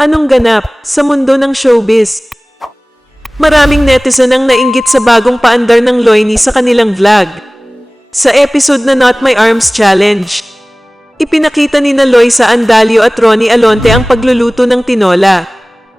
Anong ganap sa mundo ng showbiz? Maraming netizen ang nainggit sa bagong paandar ng Loini sa kanilang vlog. Sa episode na Not My Arms Challenge, ipinakita ni na Loisa Andalio at Ronnie Alonte ang pagluluto ng tinola.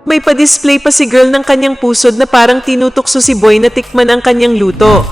May pa-display pa si girl ng kanyang pusod na parang tinutukso si boy na tikman ang kanyang luto.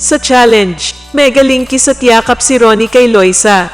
Sa challenge, mega linkis at yakap si Ronnie kay Loisa.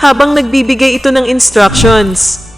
Habang nagbibigay ito ng instructions.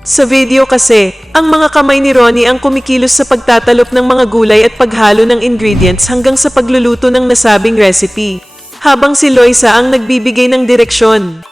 Sa video kasi, ang mga kamay ni Ronnie ang kumikilos sa pagtatalop ng mga gulay at paghalo ng ingredients hanggang sa pagluluto ng nasabing recipe. Habang si Loisa ang nagbibigay ng direksyon.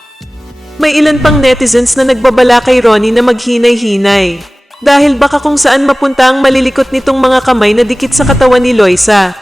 May ilan pang netizens na nagbabala kay Ronnie na maghinay-hinay. Dahil baka kung saan mapunta ang malilikot nitong mga kamay na dikit sa katawan ni Loisa.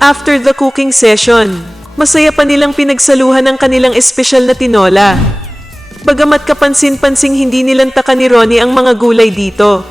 After the cooking session, masaya pa nilang pinagsaluhan ang kanilang espesyal na tinola. Bagamat kapansin-pansing hindi nilantakan ni Ronnie ang mga gulay dito.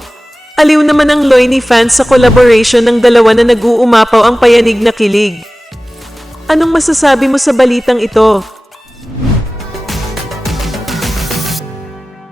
Aliw naman ang Loini fans sa collaboration ng dalawa na nag-uumapaw ang payanig na kilig. Anong masasabi mo sa balitang ito?